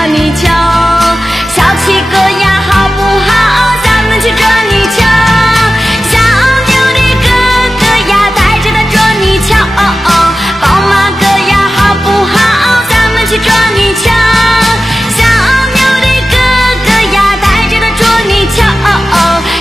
捉泥鳅小七哥呀好不好咱们去捉泥鳅小牛的哥哥呀带着他捉泥鳅哦哦宝马哥呀好不好？咱们去捉泥鳅。小牛的哥哥呀带着他捉泥鳅哦哦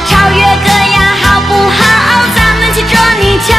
超越哥呀好不好？咱们去捉泥鳅。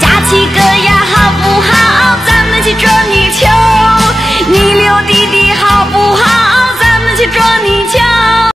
假期哥呀好不好？咱们去捉泥鳅。泥六的弟